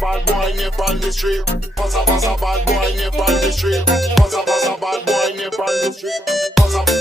bad boy nip on the street. Pass a pass a bad boy nip on the street. Pass a pass a bad boy nip on the street. Pass a